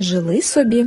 Жили собі.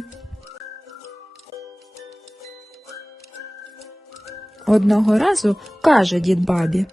Одного разу каже дід бабі.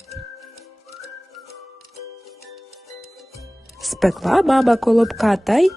Спекла баба колобка та й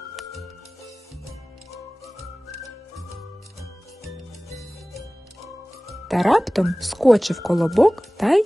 та раптом скочив колобок та й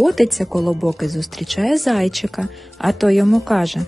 котиться колобок і зустрічає зайчика, а той йому каже.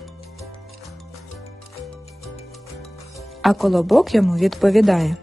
А колобок йому відповідає.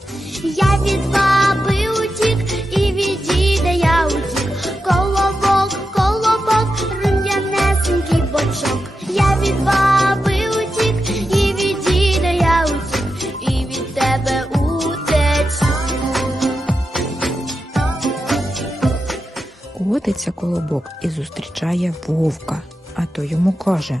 Котиться колобок і зустрічає вовка, а то йому каже.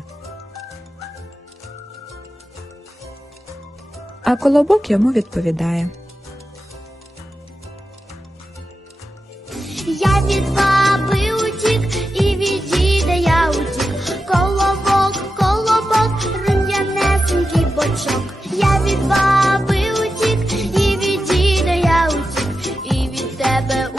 А колобок йому відповідає.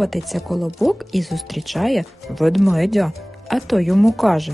Котиться колобок і зустрічає ведмедя, а той йому каже.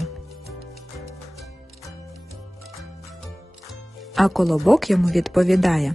А колобок йому відповідає.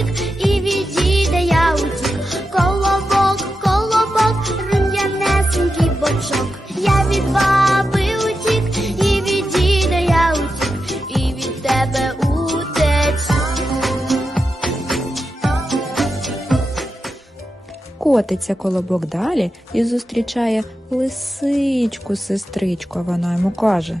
Котиться колобок далі і зустрічає лисичку, сестричку, а вона йому каже.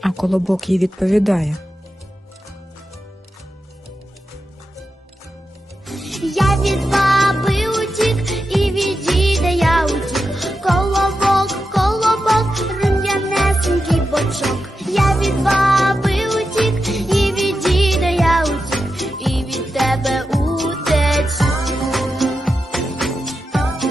А колобок їй відповідає. Я від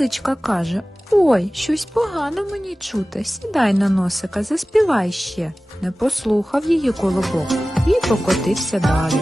Лисичка каже Ой, щось погано мені чути. Сідай на носика, заспівай ще. Не послухав її колобок і покотився далі.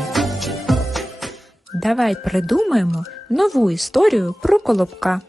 Давай придумаємо нову історію про колобка.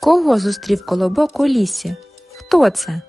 Кого зустрів колобок у лісі? Хто це?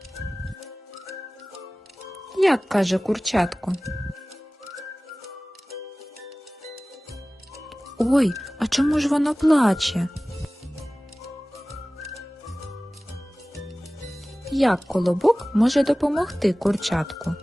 Як каже курчатко? Ой, а чому ж воно плаче? Як колобок може допомогти курчатку?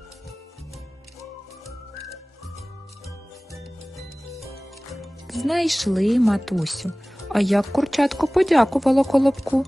Знайшли матусю. А як курчатко подякувало колобку?